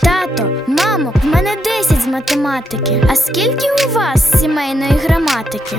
Тато, мамо, в мене 10 з математики. А скільки у вас сімейної граматики?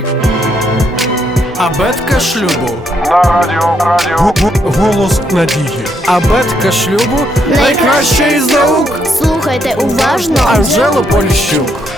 Абетка шлюбу. На радіо радіо Голос надії. Абетка шлюбу найкраща із наук. Слухайте уважно. Анжело Поліщук.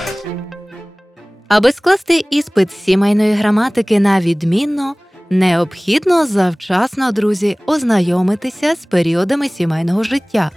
Аби скласти іспит з сімейної граматики на відмінно, необхідно завчасно, друзі, ознайомитися з періодами сімейного життя,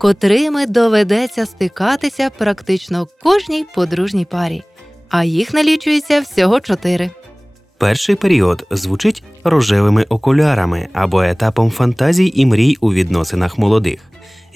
котрими доведеться стикатися практично кожній подружній парі, а їх налічується всього чотири. Перший період звучить рожевими окулярами або етапом фантазій і мрій у відносинах молодих.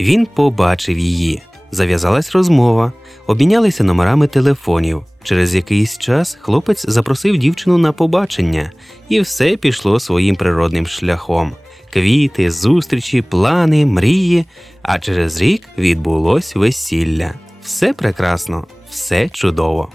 Він побачив її. Зав'язалась розмова, обмінялися номерами телефонів. Через якийсь час хлопець запросив дівчину на побачення, і все пішло своїм природним шляхом. Квіти, зустрічі, плани, мрії. А через рік відбулось весілля. Все прекрасно, все чудово.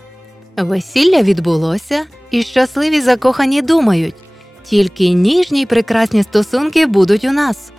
Весілля відбулося, і щасливі закохані думають, тільки ніжні й прекрасні стосунки будуть у нас.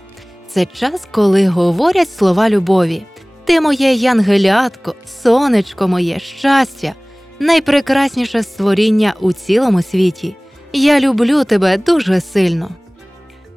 Це час, коли говорять слова любові. Ти моє янгелятко, сонечко моє, щастя, найпрекрасніше створіння у цілому світі. Я люблю тебе дуже сильно.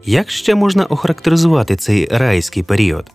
Як ще можна охарактеризувати цей райський період?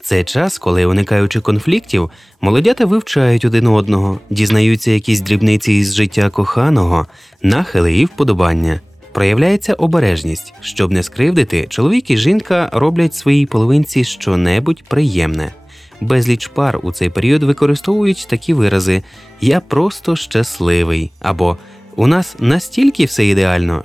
Це час, коли, уникаючи конфліктів, молодята вивчають один одного, дізнаються якісь дрібниці із життя коханого, нахили і вподобання. Проявляється обережність, щоб не скривдити, чоловік і жінка роблять своїй половинці щонебудь приємне. Безліч пар у цей період використовують такі вирази Я просто щасливий або У нас настільки все ідеально,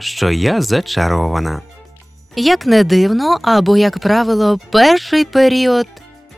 що я зачарована. Як не дивно, або, як правило, перший період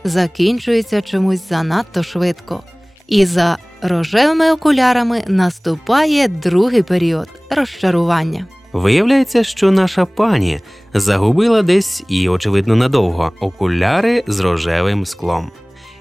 закінчується чомусь занадто швидко, і за рожевими окулярами наступає другий період розчарування. Виявляється, що наша пані загубила десь і, очевидно, надовго окуляри з рожевим склом.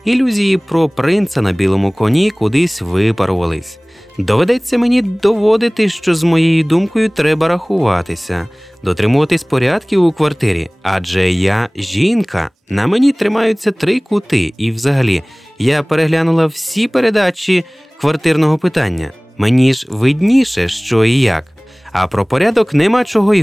Ілюзії про принца на білому коні кудись випарувались. Доведеться мені доводити, що з моєю думкою треба рахуватися, дотримуватись порядків у квартирі, адже я жінка, на мені тримаються три кути, і взагалі я переглянула всі передачі квартирного питання. Мені ж видніше, що і як. А про порядок нема чого й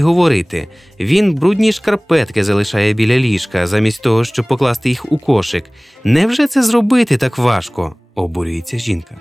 говорити. Він брудні шкарпетки залишає біля ліжка, замість того, щоб покласти їх у кошик. Невже це зробити так важко? обурюється жінка.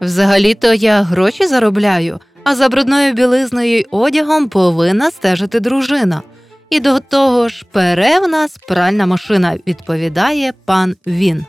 Взагалі-то я гроші заробляю, а за брудною білизною й одягом повинна стежити дружина. І до того ж, пере в нас пральна машина, відповідає пан він.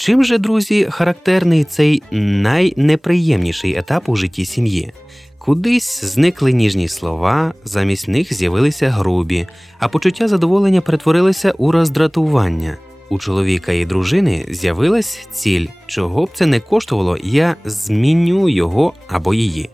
Чим же, друзі, характерний цей найнеприємніший етап у житті сім'ї? Кудись зникли ніжні слова, замість них з'явилися грубі, а почуття задоволення перетворилося у роздратування. У чоловіка і дружини з'явилась ціль, чого б це не коштувало, я зміню його або її.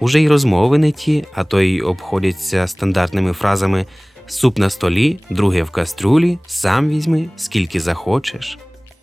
Уже й розмови не ті, а то й обходяться стандартними фразами суп на столі, друге в каструлі, сам візьми, скільки захочеш.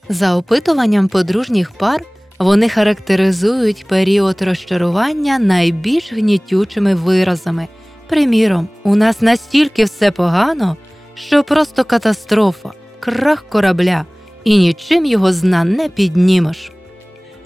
За опитуванням подружніх пар вони характеризують період розчарування найбільш гнітючими виразами. Приміром, у нас настільки все погано, що просто катастрофа, крах корабля, і нічим його зна не піднімеш.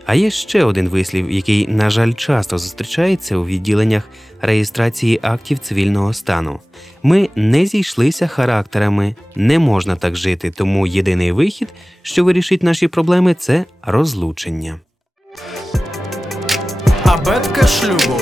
А є ще один вислів, який, на жаль, часто зустрічається у відділеннях реєстрації актів цивільного стану. Ми не зійшлися характерами, не можна так жити, тому єдиний вихід, що вирішить наші проблеми, це розлучення. Абетка шлюбу.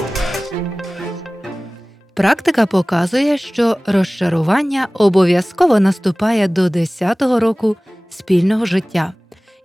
Практика показує, що розчарування обов'язково наступає до 10-го року спільного життя.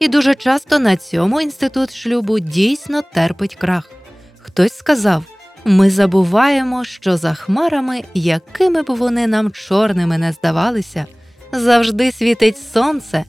І дуже часто на цьому інститут шлюбу дійсно терпить крах. Хтось сказав: ми забуваємо, що за хмарами, якими б вони нам чорними не здавалися, завжди світить сонце.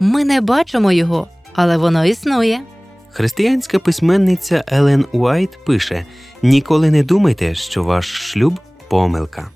Ми не бачимо його, але воно існує. Християнська письменниця Елен Уайт пише: ніколи не думайте, що ваш шлюб помилка.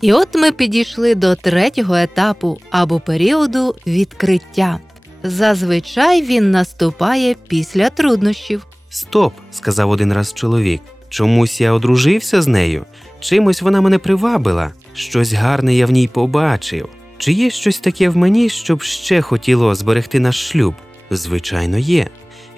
І от ми підійшли до третього етапу або періоду відкриття. Зазвичай він наступає після труднощів. Стоп, сказав один раз чоловік. Чомусь я одружився з нею. Чимось вона мене привабила. Щось гарне я в ній побачив. Чи є щось таке в мені, щоб ще хотіло зберегти наш шлюб? Звичайно, є.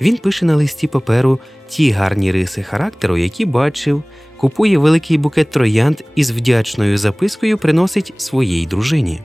Він пише на листі паперу ті гарні риси характеру, які бачив, купує великий букет троянд і з вдячною запискою приносить своїй дружині.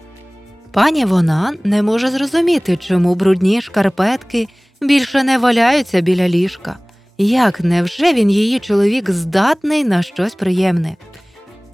Пані вона не може зрозуміти, чому брудні шкарпетки більше не валяються біля ліжка. Як невже він її чоловік здатний на щось приємне?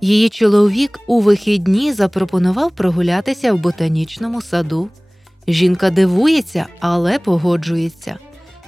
Її чоловік у вихідні запропонував прогулятися в ботанічному саду. Жінка дивується, але погоджується.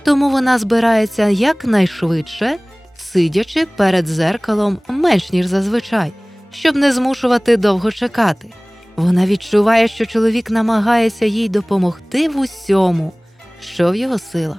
Тому вона збирається якнайшвидше, сидячи перед зеркалом менш ніж зазвичай, щоб не змушувати довго чекати. Вона відчуває, що чоловік намагається їй допомогти в усьому, що в його силах.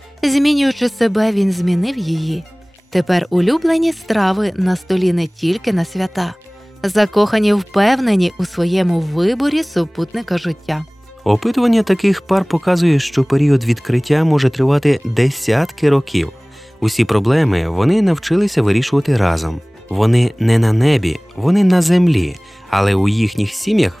Змінюючи себе, він змінив її. Тепер улюблені страви на столі не тільки на свята, закохані впевнені у своєму виборі супутника життя. Опитування таких пар показує, що період відкриття може тривати десятки років. Усі проблеми вони навчилися вирішувати разом. Вони не на небі, вони на землі, але у їхніх сім'ях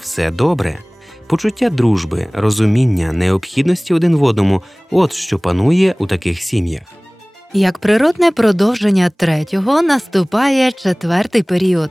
все добре. Почуття дружби, розуміння, необхідності один в одному от що панує у таких сім'ях. Як природне продовження третього наступає четвертий період,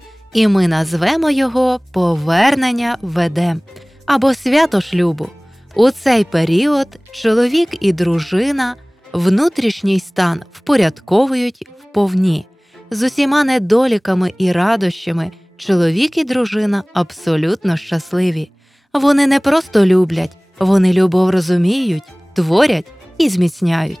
і ми назвемо його повернення в Едем або свято шлюбу. У цей період чоловік і дружина внутрішній стан впорядковують вповні. З усіма недоліками і радощами чоловік і дружина абсолютно щасливі. Вони не просто люблять, вони любов розуміють, творять і зміцняють.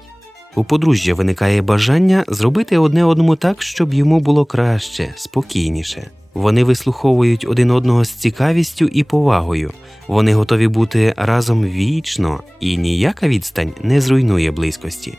У подружжя виникає бажання зробити одне одному так, щоб йому було краще, спокійніше. Вони вислуховують один одного з цікавістю і повагою. Вони готові бути разом вічно, і ніяка відстань не зруйнує близькості.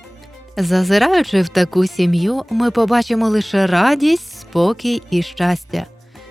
Зазираючи в таку сім'ю, ми побачимо лише радість, спокій і щастя.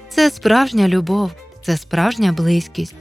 Це справжня любов, це справжня близькість.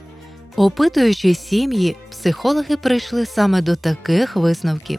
Опитуючи сім'ї, психологи прийшли саме до таких висновків.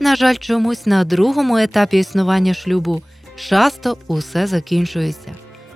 На жаль, чомусь на другому етапі існування шлюбу часто усе закінчується.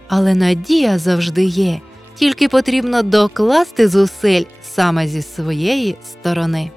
Але надія завжди є, тільки потрібно докласти зусиль саме зі своєї сторони.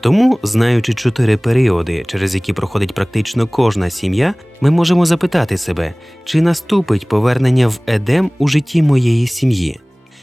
Тому, знаючи чотири періоди, через які проходить практично кожна сім'я, ми можемо запитати себе, чи наступить повернення в Едем у житті моєї сім'ї.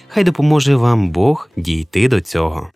Хай допоможе вам Бог дійти до цього.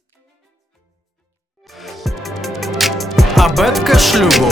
Абетка шлюбу.